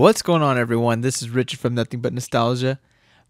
What's going on, everyone? This is Richard from Nothing But Nostalgia,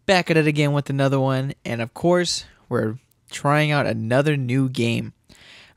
back at it again with another one. And of course, we're trying out another new game.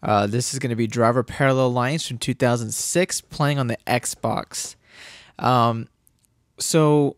Uh, this is going to be Driver Parallel Lines from 2006, playing on the Xbox. Um, so,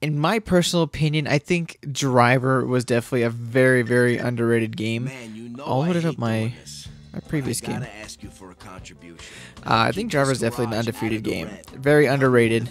in my personal opinion, I think Driver was definitely a very, very underrated game. Man, you know I'll load it up my this. My previous I game. ask you for a contribution. Uh, I think Driver is definitely an undefeated game. Very underrated.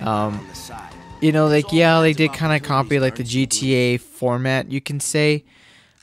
Um, you know, like yeah, they did kind of copy like the GTA format, you can say.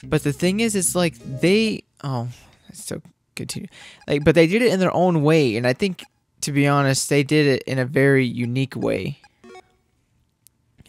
But the thing is, it's like they oh, it's so continue like, but they did it in their own way, and I think to be honest, they did it in a very unique way.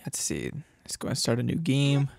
Let's see. Let's go and start a new game.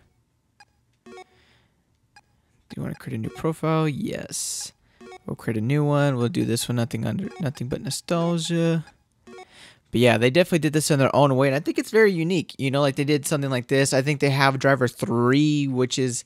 Do you want to create a new profile? Yes. We'll create a new one. We'll do this one. Nothing under, nothing but nostalgia. But yeah, they definitely did this in their own way, and I think it's very unique. You know, like they did something like this. I think they have Driver Three, which is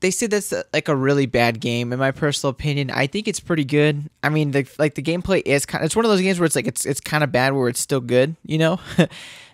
they say that's uh, like a really bad game in my personal opinion. I think it's pretty good. I mean, the like the gameplay is kind. Of, It's one of those games where it's like it's it's kind of bad where it's still good. You know,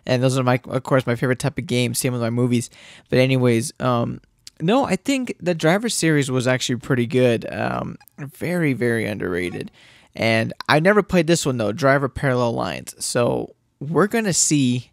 and those are my of course my favorite type of games. Same with my movies. But anyways, um, no, I think the Driver series was actually pretty good. Um, very very underrated. And I never played this one though, Driver Parallel Lines. So we're gonna see,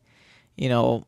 you know,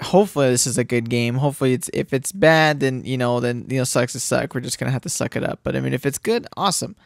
hopefully this is a good game. Hopefully it's if it's bad, then you know, then you know, sucks to suck. We're just gonna have to suck it up. But I mean, if it's good, awesome.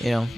You know,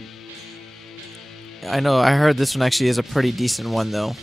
I know I heard this one actually is a pretty decent one though,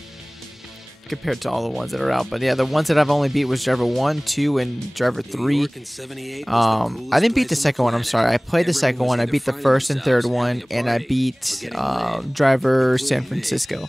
compared to all the ones that are out. But yeah, the ones that I've only beat was Driver One, Two, and Driver Three. Um, I didn't beat the second one. I'm sorry. I played the second one. I beat the first and third one, and I beat uh, Driver San Francisco.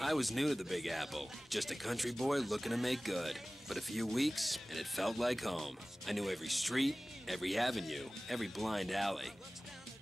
I was new to the Big Apple, just a country boy looking to make good. But a few weeks, and it felt like home. I knew every street, every avenue, every blind alley.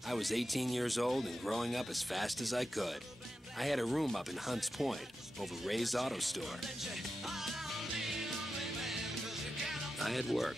I was 18 years old and growing up as fast as I could. I had a room up in Hunts Point, over Ray's Auto Store. I had work,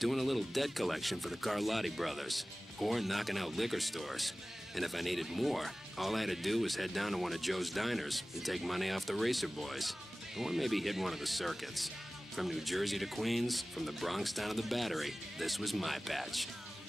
doing a little debt collection for the Carlotti brothers, or knocking out liquor stores. And if I needed more, all I had to do was head down to one of Joe's diners and take money off the racer boys. Or maybe hit one of the circuits. From New Jersey to Queens, from the Bronx down to the Battery, this was my patch.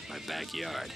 My backyard.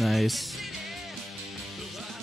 Nice.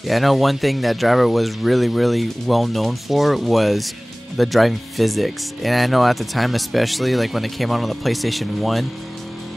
Yeah, I know one thing that Driver was really, really well known for was the driving physics. And I know at the time, especially like when it came out on the PlayStation 1,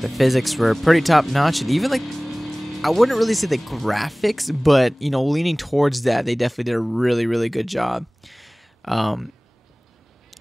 the physics were pretty top notch. And even like, I wouldn't really say the graphics, but you know, leaning towards that, they definitely did a really, really good job. Um,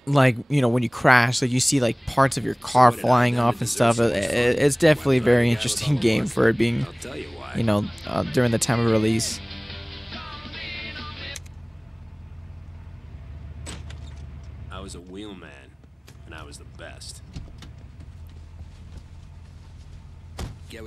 like you know when you crash like you see like parts of your car flying off and stuff it, it- it's definitely a very interesting game for it being you you know, uh, during the time of release.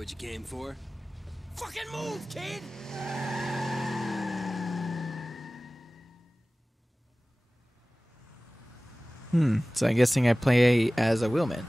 What you came for? Fucking move, kid! Hmm. So I'm guessing I play as a wheelman.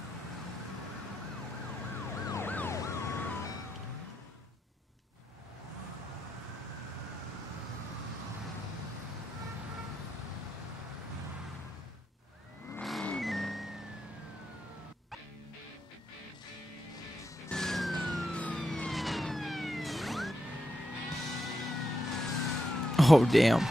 Oh damn.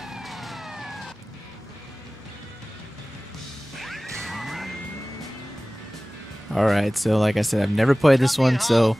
All right, so like I said, I've never played this one, so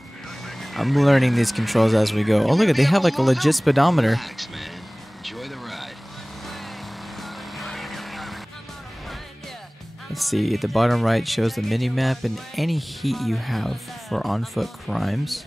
I'm learning these controls as we go. Oh, look at they have like a legit speedometer. Let's see, at the bottom right shows the mini map and any heat you have for on foot crimes.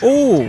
Oh!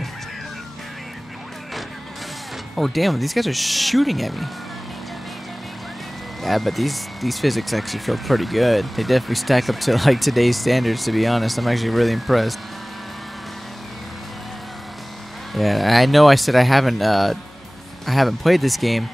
Oh damn, these guys are shooting at me. Yeah, but these these physics actually feel pretty good. They definitely stack up to like today's standards to be honest. I'm actually really impressed. Yeah, I know I said I haven't uh I haven't played this game.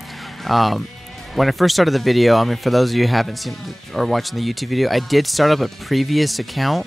Um when I first started the video, I mean, for those of you who haven't seen or watching the YouTube video, I did start up a previous account,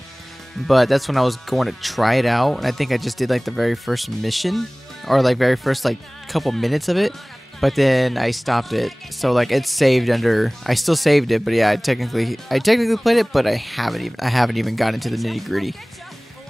but that's when I was going to try it out, and I think I just did like the very first mission or like very first like couple minutes of it, but then I stopped it. So like it's saved under. I still saved it, but yeah, I technically I technically played it, but I haven't even I haven't even gotten into the nitty gritty.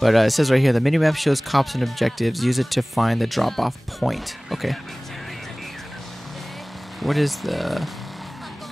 But uh, it says right here the minimap shows cops and objectives. Use it to find the drop off point. Okay. What is the?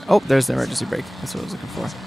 Oh, there's the emergency brake. That's what I was looking for.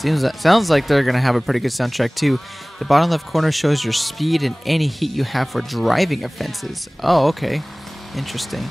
Seems that sounds like they're gonna have a pretty good soundtrack too. The bottom left corner shows your speed and any heat you have for driving offenses. Oh, okay, interesting.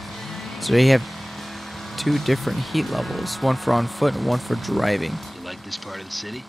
So you have two different heat levels, one for on foot and one for driving. You like this part of the city?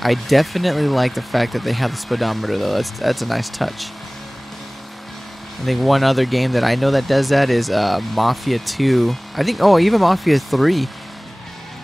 I definitely like the fact that they have the speedometer though. That's that's a nice touch. I think one other game that I know that does that is uh, Mafia 2. I think oh even Mafia 3.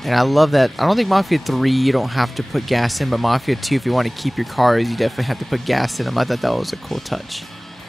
And I love that. I don't think Mafia 3 you don't have to put gas in, but Mafia 2 if you want to keep your cars, you definitely have to put gas in them. I thought that was a cool touch.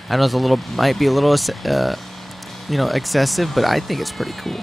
I know it's a little might be a little uh, you know excessive, but I think it's pretty cool.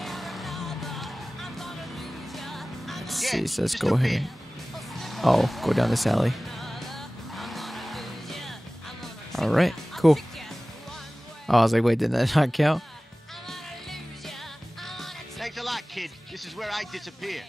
Let's see. So let's go ahead. Oh, go down this alley. All right, cool. Oh, I was like, wait, did that not count? Kid. This is where I disappear.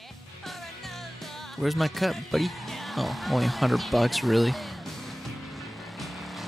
Where's my cut, buddy? Oh, only 100 bucks, really?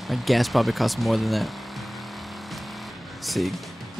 My gas probably costs more than that. Let's see,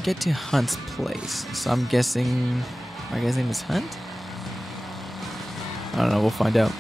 get to Hunt's place. So I'm guessing my guy's name is Hunt? I don't know, we'll find out.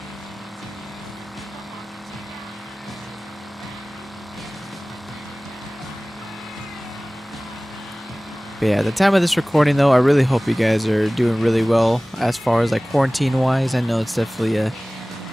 But yeah, at the time of this recording, though, I really hope you guys are doing really well as far as like quarantine wise. I know it's definitely a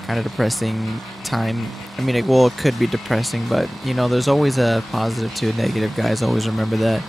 kind of depressing time. I mean, well, it could be depressing, but you know, there's always a positive to a negative, guys. Always remember that.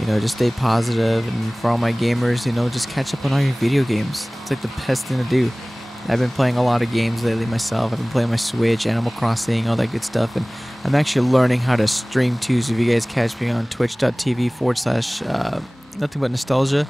You know, just stay positive, and for all my gamers, you know, just catch up on all your video games. It's like the best thing to do. I've been playing a lot of games lately myself. I've been playing my Switch, Animal Crossing, all that good stuff, and I'm actually learning how to stream too. So if you guys catch me on twitch.tv forward slash uh, nothing but nostalgia,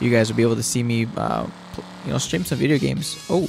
you guys will be able to see me, uh, you know, stream some video games. Oh,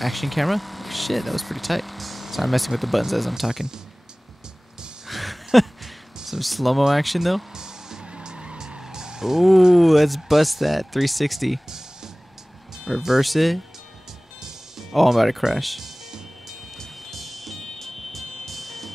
action camera. Shit, that was pretty tight. Sorry, I'm messing with the buttons as I'm talking. some slow mo action though. Ooh, let's bust that 360. Reverse it. Oh, I'm about to crash.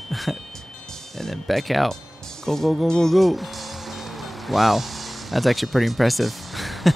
and then back out. Go, go, go, go, go. Wow. That's actually pretty impressive. but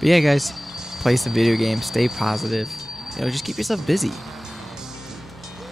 yeah, guys, play some video games, stay positive. You know, just keep yourself busy.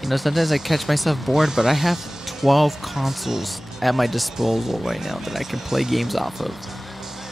You know, sometimes I catch myself bored, but I have 12 consoles at my disposal right now that I can play games off of.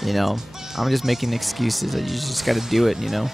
You know, I'm just making excuses. You just got to do it, you know.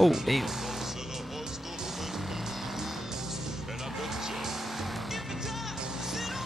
Oh, damn.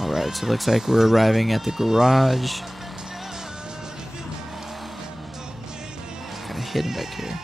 Alright, so it looks like we're arriving at the garage. Kind of hidden back here.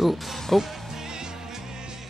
Oh, oh.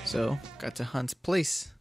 So, got to Hunt's place.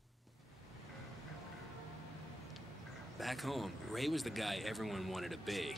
Back home, Ray was the guy everyone wanted to be.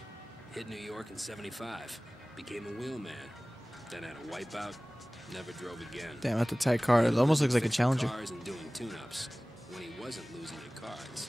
Hit New York in 75. Became a wheelman. Then had a wipeout. Never drove again. Damn, that's a tight car. It almost looks like a Fixing Challenger. Cars and doing tune-ups when he wasn't losing at cards.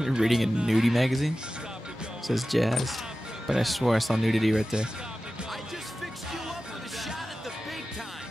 You're reading a nudie magazine? says jazz. But I swear I saw nudity right there. I just fixed you up with a shot at the big time.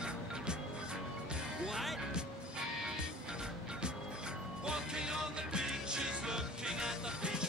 What?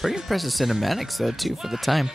Pretty impressive cinematics though too for the time.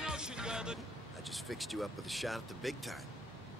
I just fixed you up with a shot at the big time.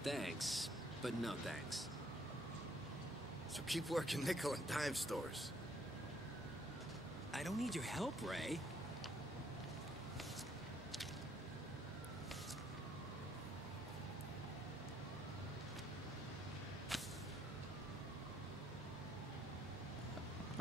Thanks, but no thanks. So keep working nickel and dime stores. I don't need your help, Ray.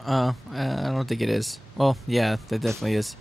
Uh, I don't think it is. Well, yeah, that definitely is.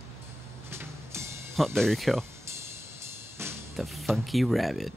Oh, there you go. The funky rabbit.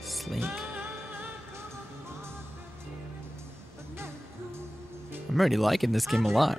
Slink. I'm already liking this game a lot.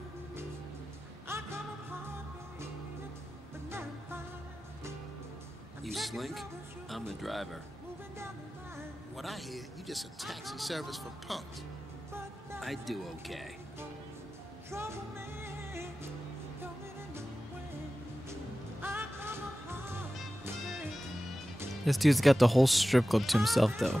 Dude's got the whole strip club to himself, though.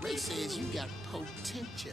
Ray says you got potential.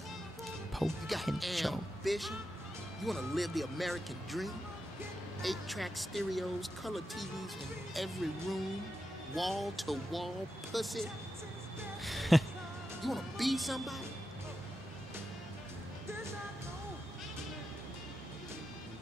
You Potential. ambition. You want to live the American dream. Eight track stereos, color TVs in every room, wall to wall pussy. you want to be somebody?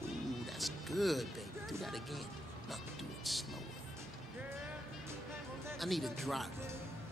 Ooh, that's good, baby. Do that again. Now do it slower. I need a driver.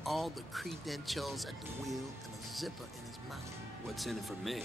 All the credentials at the wheel and a zipper in his mouth. What's in it for me?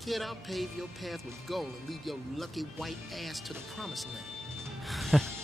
Kid, I'll pave your path with gold and lead your lucky white ass to the promised land.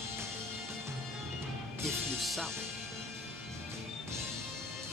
if you south.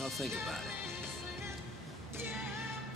I'll think about it.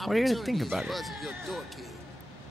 What are you gonna think about it? your door, kid.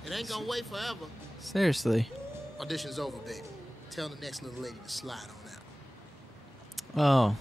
It ain't gonna wait forever. Seriously. Audition's over, baby. Tell the next little lady to slide on out. Oh.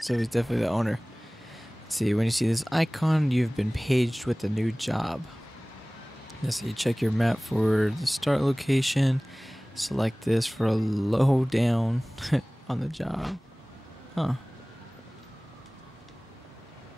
So he's definitely the owner. Let's see, when you see this icon, you've been paged with a new job. Let's see, check your map for the start location. Select this for a lowdown on the job. Huh.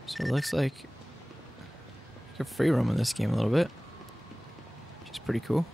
So it looks like can free roam in this game a little bit. Which is pretty cool.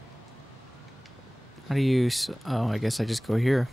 How do you... Oh, I guess I just go here.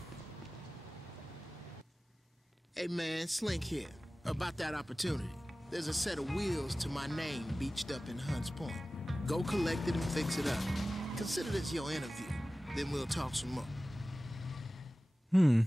Hey man, Slink here. About that opportunity. There's a set of wheels to my name beached up in Hunts Point. Go collect it and fix it up. Consider this your interview. Then we'll talk some more. Hmm.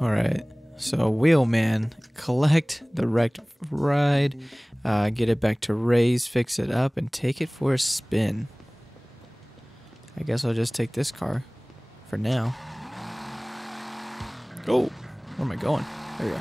All right. So, Wheelman, collect the wrecked ride, uh, get it back to Ray's, fix it up, and take it for a spin. I guess I'll just take this car for now. Oh, where am I going? There we go.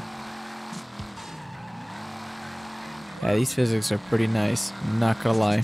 Yeah, these physics are pretty nice. I'm not gonna lie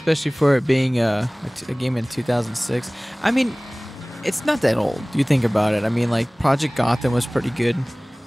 especially for it being uh, a game in 2006. I mean, it's not that old. You think about it. I mean, like Project Gotham was pretty good.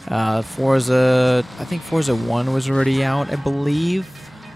Uh, Forza, I think Forza One was already out, I believe.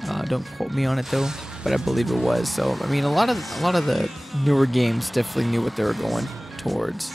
Uh, don't quote me on it though, but I believe it was. So I mean, a lot of a lot of the newer games definitely knew what they were going towards.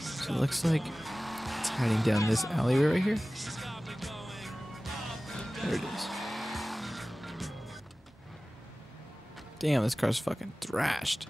So it looks like it's hiding down this alleyway right here. There it is. Damn, this car's fucking thrashed.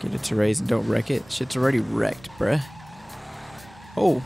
Get it to Ray's and don't wreck it. Shit's already wrecked, bruh. Oh.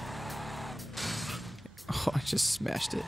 Oh, I just smashed it.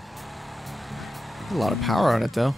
A lot of power on it, though.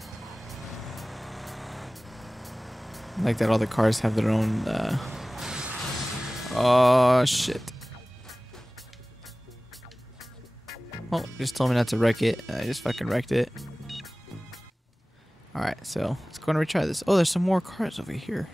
I like that all the cars have their own, uh... Oh, shit. Oh, just told me not to wreck it. I just fucking wrecked it. Alright, so let's go and retry this. Oh, there's some more cars over here.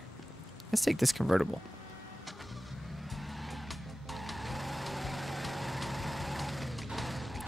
Let's take this convertible.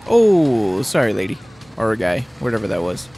Oh, sorry, lady. Or a guy. Whatever that was.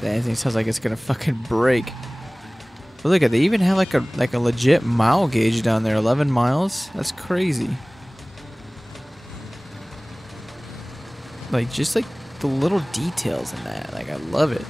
That thing sounds like it's gonna fucking break. But look at they even have like a like a legit mile gauge down there. 11 miles. That's crazy. Like just like the little details in that. Like I love it.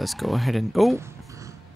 Let's go ahead and oh,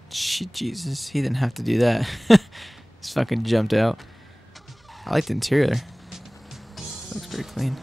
Jesus, he didn't have to do that. He's fucking jumped out. I like the interior. Looks pretty clean.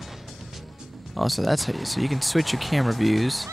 Also, that's how you. So you can switch your camera views.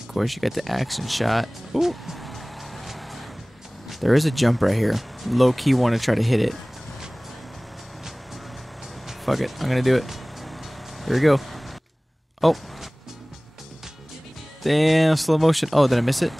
Of course, you got the action shot. Oh! There is a jump right here. Low key want to try to hit it. Fuck it. I'm gonna do it. Here we go. Oh. Damn, slow motion. Oh, did I miss it?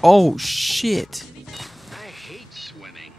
Oh shit. I hate swimming.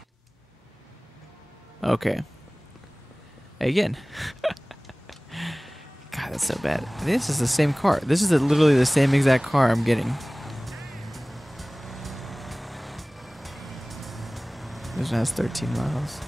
Okay. Again. God, that's so bad. This is the same car. This is literally the same exact car I'm getting. This one has 13 miles.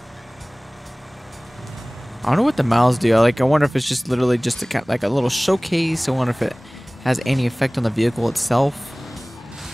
I don't know what the miles do. Like. I wonder if it's just literally just a like a little showcase. I wonder if it has any effect on the vehicle itself,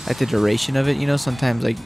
like the duration of it. You know, sometimes like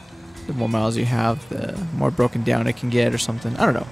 the more miles you have, the more broken down it can get, or something. I don't know.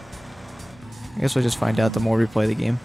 I guess we'll just find out the more we play the game.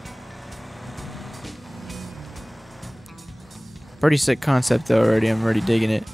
Pretty sick concept though already. I'm already digging it.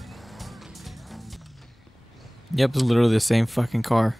Yep, it's literally the same fucking car.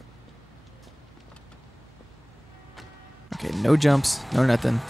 Okay, no jumps, no nothing.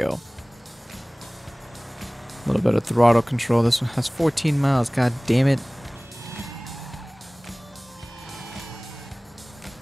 Go. A little bit of throttle control. This one has 14 miles. God damn it.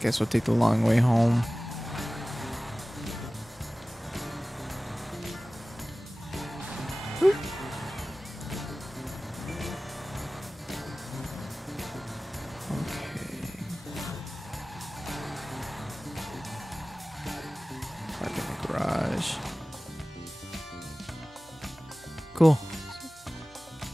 Guess we'll take the long way home.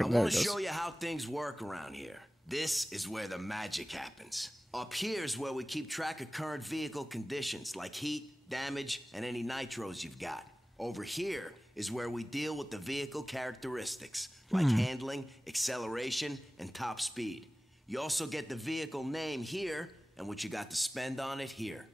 As I'm I. There want it to goes. show you how things work around here. This is where the magic happens. Up here is where we keep track of current vehicle conditions like heat, damage, and any nitros you've got. Over here is where we deal with the vehicle characteristics like handling, acceleration, and top speed. You also get the vehicle name here and what you got to spend on it here.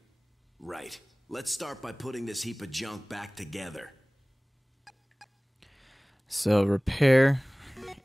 Right. Let's start by putting this heap of junk back together. So repair,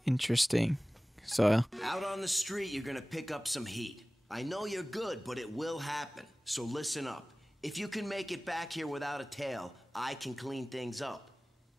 interesting. So Out on the street, you're gonna pick up some heat. I know you're good, but it will happen. So listen up. If you can make it back here without a tail, I can clean things up.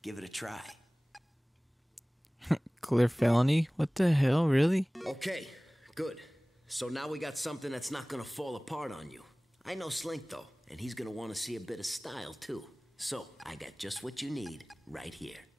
Give it a try. clear felony. What the hell, really? Okay, good. So now we got something that's not gonna fall apart on you. I know Slink though, and he's gonna wanna see a bit of style too. So I got just what you need right here.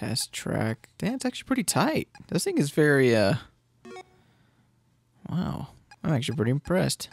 Test track. Damn, it's actually pretty tight. This thing is very uh. Wow, I'm actually pretty impressed.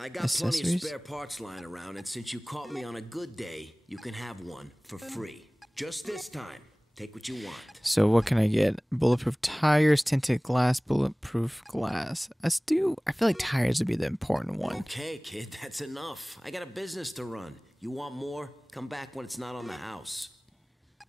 I got plenty of spare parts lying around, and since you caught me on a good day, you can have one for free. Just this time. Take what you want. So what can I get? Bulletproof tires, tinted glass, bulletproof glass. Let's do. I feel like tires would be the important one. Okay, kid, that's enough. I got a business to run. You want more? Come back when it's not on the house.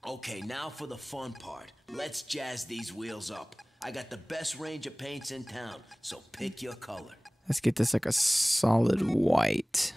Okay, now for the fun part. Let's jazz these wheels up. I got the best range of paints in town, so pick your color. Let's get this like a solid white.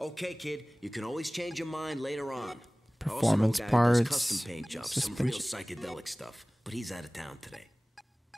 Okay, kid, you can always change your mind later on. I also Performance guy who does parts, custom paint jobs, some real psychedelic stuff, but he's out of town today.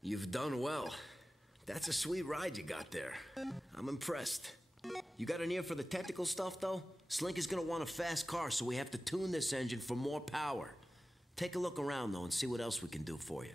You've done well. That's a sweet ride you got there. I'm impressed. You got an ear for the technical stuff, though? Slink is gonna want a fast car, so we have to tune this engine for more power. Take a look around, though, and see what else we can do for you.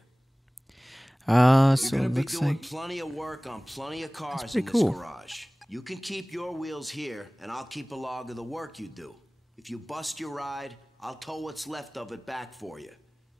Uh, You're so gonna be doing like plenty of work on plenty of cars in this cool. garage. You can keep your wheels here, and I'll keep a log of the work you do. If you bust your ride, I'll tow what's left of it back for you.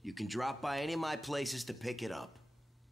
You can drop by any of my places to pick it up.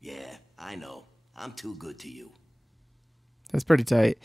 Yeah, I know. I'm too good to you. That's pretty tight.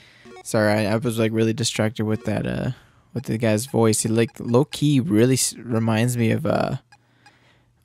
Sorry, I, I was like really distracted with that. Uh, with the guy's voice. He like low key really s- reminds me of uh,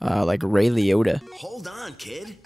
uh, like Ray Liotta. Hold on, kid.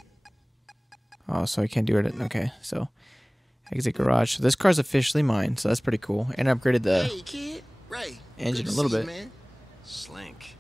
Oh, so I can't do it. Okay, so exit garage. So this car's officially mine. So that's pretty cool. And I upgraded the. Hey, kid. Ray. Engine a little see you, bit. man. Slink.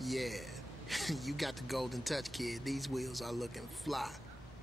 Yeah. you got the golden touch, kid. These wheels are looking fly.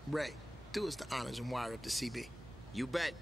Ray, do us the honors and wire up the CB. You bet.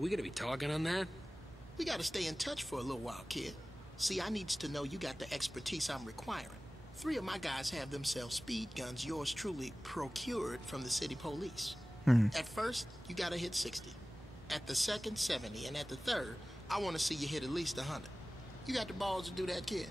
We gonna be talking on that? We gotta stay in touch for a little while, kid. See, I needs to know you got the expertise I'm requiring. Three of my guys have themselves speed guns, yours truly procured from the city police. Hmm. At first, you gotta hit 60. At the second, 70. And at the third, I wanna see you hit at least 100. You got the balls to do that, kid?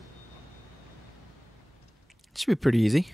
Should be pretty easy.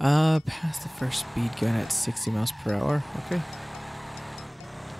Uh, pass the first speed gun at 60 miles per hour. Okay.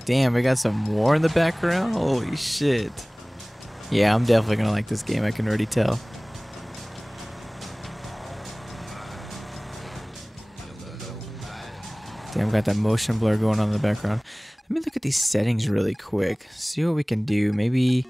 Damn, we got some war in the background. Holy shit. Yeah, I'm definitely gonna like this game. I can already tell. Damn, got that motion blur going on in the background. Let me look at these settings really quick. See what we can do. Maybe,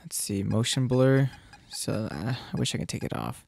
let's see, motion blur. So uh, I wish I could take it off.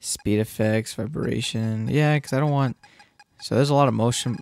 Speed effects, vibration. Yeah, because I don't want. So there's a lot of motion.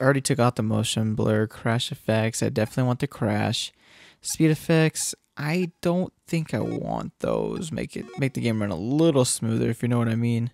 I already took out the motion blur, crash effects. I definitely want the crash. Speed effects. I don't think I want those. Make it make the game run a little smoother, if you know what I mean.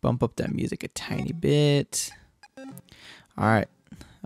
Bump up that music a tiny bit. All right.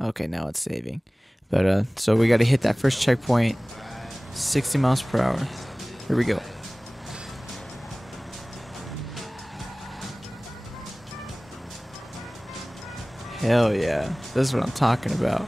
Okay, now it's saving. But uh, so we got to hit that first checkpoint. 60 miles per hour. Here we go. Hell yeah. This is what I'm talking about.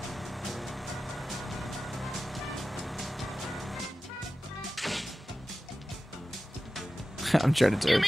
I'm trying to do. it.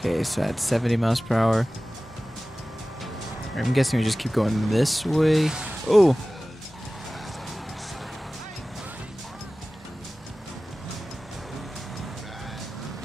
Okay, so at 70 miles per hour. I'm guessing we just keep going this way. Oh!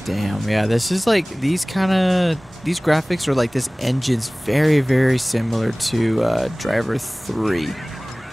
Damn, yeah, this is like, these kind of, these graphics are like, this engine's very, very similar to uh, Driver 3.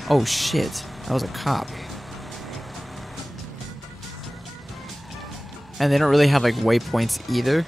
Oh shit, that was a cop. And they don't really have like waypoints either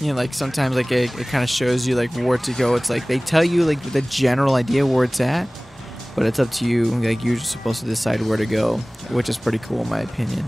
you know, like sometimes like it, it kind of shows you like where to go. It's like they tell you like the general idea where it's at, but it's up to you. Like you're supposed to decide where to go, which is pretty cool in my opinion.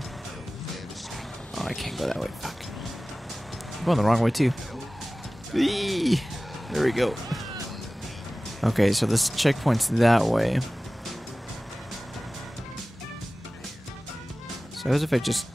I'm going the wrong way too. Eee! There we go. Okay, so this checkpoint's that way. So as if I just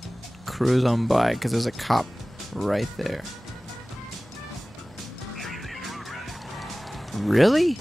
cruise on by, because there's a cop right there. Really?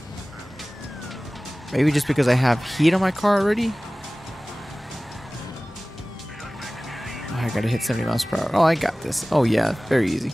Maybe just because I have heat on my car already? I gotta hit 70 miles per hour. Oh, I got this. Oh, yeah. Very easy.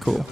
Cool.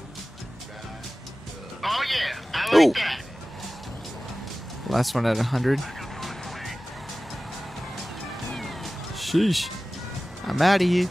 Oh yeah, I like Oh. that. Last one at 100. Sheesh. I'm out of here.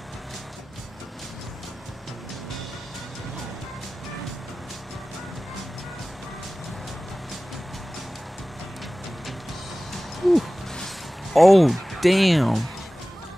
Oh, damn.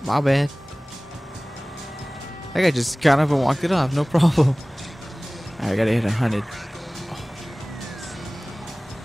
My bad. That guy just got up and walked it off. No problem. I gotta hit 100.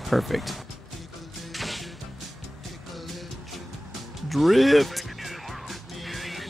Perfect. Drift.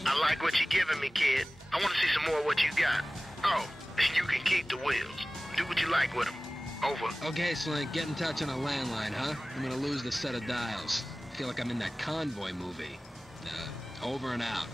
I like what you're giving me, kid. I want to see some more of what you got. Oh, you can keep the wheels. Do what you like with them. Over. Okay, Slink, get in touch on a landline, huh? I'm gonna lose the set of dials. Feel like I'm in that convoy movie. Uh, over and out.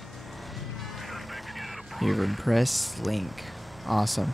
You've impressed Slink. Awesome.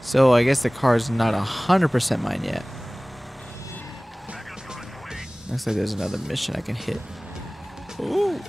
So I guess the car's not a hundred percent mine yet. Looks like there's another mission I can hit. Ooh.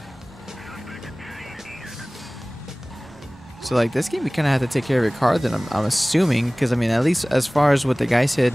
So like this game, you kind of have to take care of your car. Then I'm, I'm assuming, because I mean, at least as far as what the guy said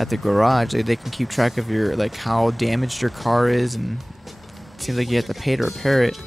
at the garage, they, they can keep track of your like how damaged your car is, and it seems like you have to pay to repair it.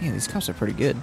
Damn, these cops are pretty good.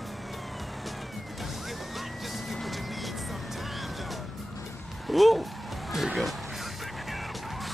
Ooh, there we go.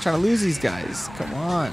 Trying to lose these guys. Come on.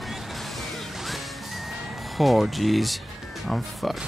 Oh, jeez. I'm fucked.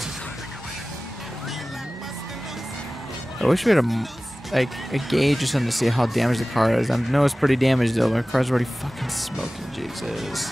I wish we had a like a gauge or something to see how damaged the car is. I know it's pretty damaged though. My car's already fucking smoking. Jesus.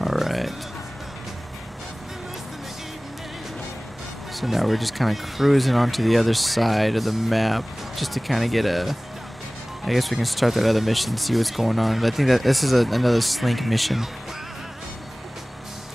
All right. So now we're just kind of cruising onto the other side of the map just to kind of get a. I guess we can start that other mission and see what's going on. But I think that this is a, another Slink mission.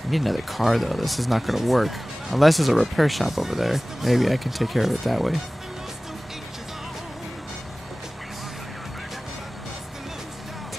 I need another car though. This is not going to work. Unless there's a repair shop over there. Maybe I can take care of it that way.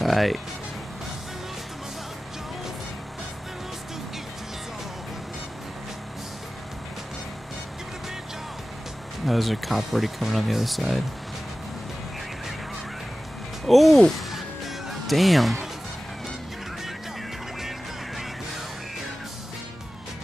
Tight. Oh, there's a cop already coming on the other side. Oh! Damn.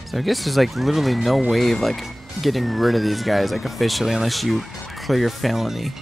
So I guess there's like literally no way of like getting rid of these guys like officially unless you clear your felony.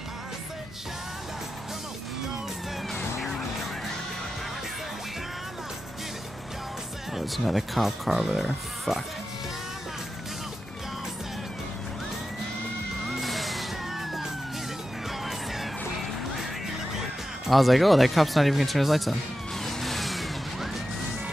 There's another cop car over there. Fuck. I was like, oh, that cop's not even gonna turn his lights on.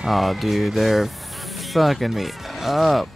Oh, dude, they're fucking me up.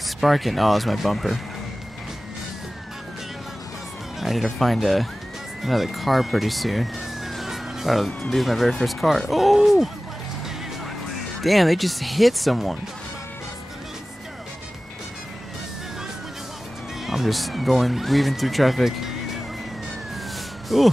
Sparking. Oh, it's my bumper. I need to find a another car pretty soon. About to lose my very first car. Oh! Damn, they just hit someone. I'm just going, weaving through traffic. Ooh.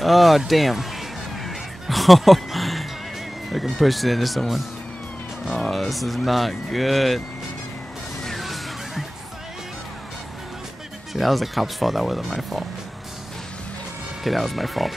Oh, damn. Oh, I can push it into someone. Oh, this is not good. See, that was the cop's fault. That wasn't my fault. Okay, that was my fault.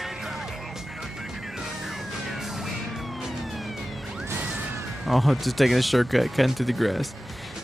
Oh, just taking a shortcut, cutting through the grass.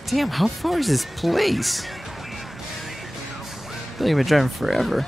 Damn, how far is this place? I feel like I've been driving forever.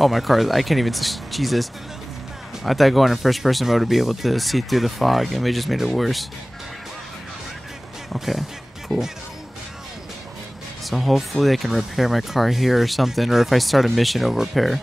Oh, my car. I can't even. Jesus. I thought going in first person mode would be able to see through the fog, and we just made it worse. Okay, cool. So hopefully I can repair my car here or something, or if I start a mission, it'll repair.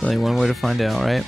Only one way to find out, right?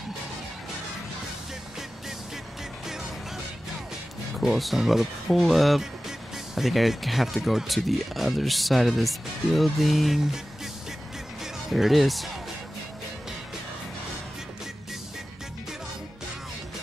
Cool, so I'm about to pull up. I think I have to go to the other side of this building. There it is.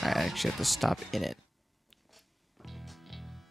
I actually have to stop in it.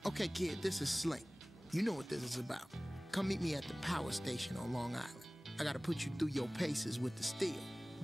Okay, kid, this is Slink. You know what this is about. Come meet me at the power station on Long Island. I gotta put you through your paces with the steel.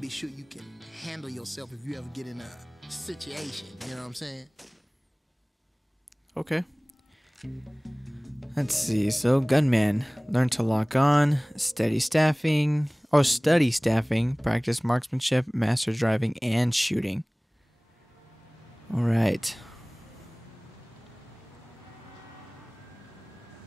Be sure you can handle yourself if you ever get in a situation. You know what I'm saying? Okay. Let's see. So, gunman, learn to lock on, steady staffing, oh, or study staffing, practice marksmanship, master driving, and shooting. All right.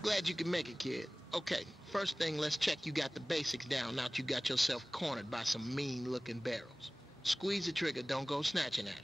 Glad you can make it, kid. Okay, first thing, let's check you got the basics down now that you got yourself cornered by some mean-looking barrels. Squeeze the trigger, don't go snatching at it.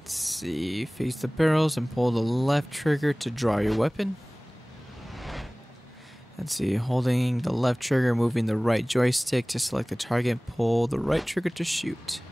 Let's see. Face the barrels and pull the left trigger to draw your weapon. Let's see. Holding the left trigger, moving the right joystick to select the target, pull the right trigger to shoot.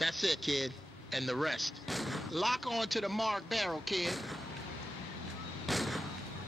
That's it, kid. And the rest. Lock on to the mark barrel, kid.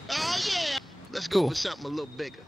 Oh, yeah! Let's go Cool. for something a little bigger.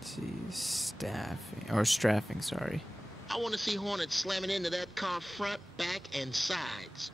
See. Staffing. Or straffing, sorry. I want to see Hornet slamming into that car front, back, and sides.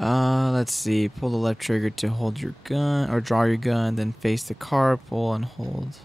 Uh, let's see. Pull the left trigger to hold your gun, or draw your gun, then face the car, pull and hold.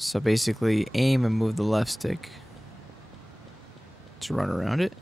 So basically, aim and move the left stick to run around it.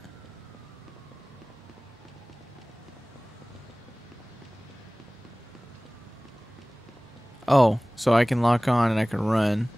Oh, so I can lock on and I can run.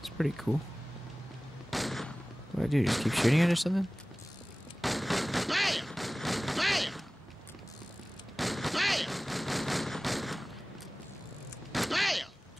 It's pretty cool. What do I do? Just keep shooting it or something?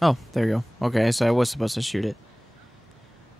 Oh, there you go. Okay, so I was supposed to shoot it.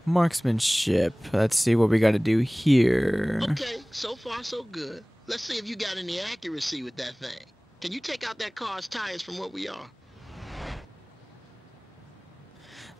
Marksmanship. Let's see what we got to do here. Okay, so far so good. Let's see if you got any accuracy with that thing. Can you take out that car's tires from what we are?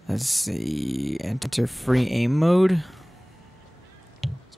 Let's see. Enter free aim mode.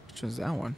Which was that one?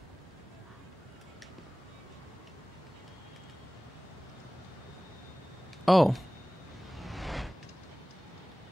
Oh.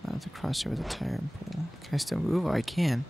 I have to cross over with a tire and pull. Can I still move? Oh, I can.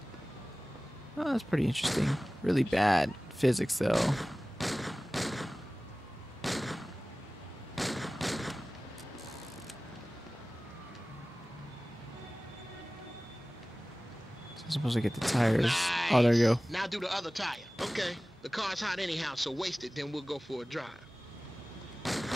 Oh, that's pretty interesting. Really bad physics, though. supposed to get the tires. Nice. Oh, there you go. Now do the other tire. Okay. The car's hot anyhow, so waste it. Then we'll go for a drive.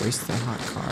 Waste the hot car.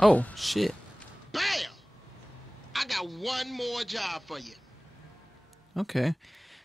Oh, shit. Got one more job for you. Okay.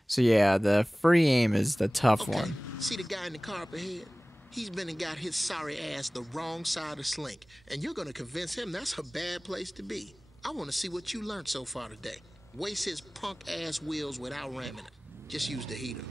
So yeah, the free aim is the tough Okay. one. See the guy in the car up ahead? He's been and got his sorry ass the wrong side of Slink, and you're gonna convince him that's a bad place to be. I want to see what you learned so far today. Waste his punk ass wheels without ramming them. Just use the heater.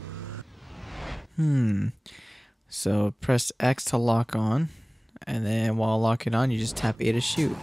Hmm. So press X to lock on, and then while locking on, you just tap A to shoot.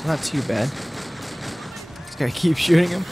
So not too bad. Just gotta keep shooting him.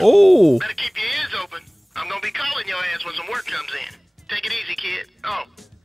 Oh! Better keep your ears open. I'm gonna be calling your ass when some work comes in. Take it easy, kid. Oh,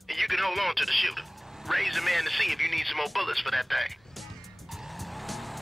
and you can hold on to the shooter. Ray's the man to see if you need some more bullets for that thing.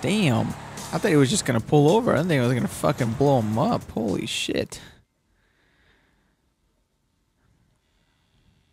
Damn. I thought he was just gonna pull over. I didn't think I was gonna fucking blow him up. Holy shit.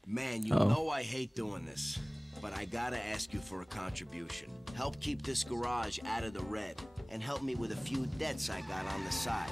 Man, you Uh-oh. know I hate doing this, but I gotta ask you for a contribution. Help keep this garage out of the red, and help me with a few debts I got on the side.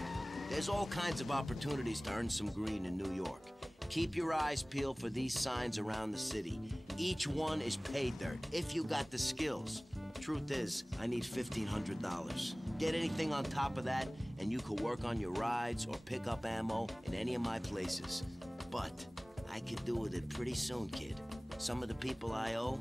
There's all kinds of opportunities to earn some green in New York. Keep your eyes peeled for these signs around the city. Each one is pay dirt, if you got the skills. Truth is, I need $1,500. Get anything on top of that, and you could work on your rides or pick up ammo in any of my places. But I could do with it pretty soon, kid. Some of the people I owe,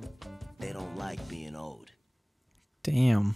they don't like being owed. Damn.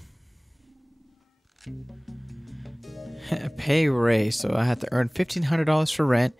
Pay Ray, so I have to earn fifteen hundred dollars for rent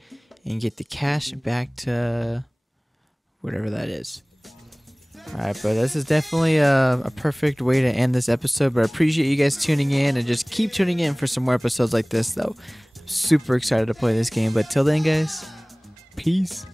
and get the cash back to whatever that is. Alright, but this is definitely a, a perfect way to end this episode. But I appreciate you guys tuning in and just keep tuning in for some more episodes like this, though. Super excited to play this game. But till then, guys, peace.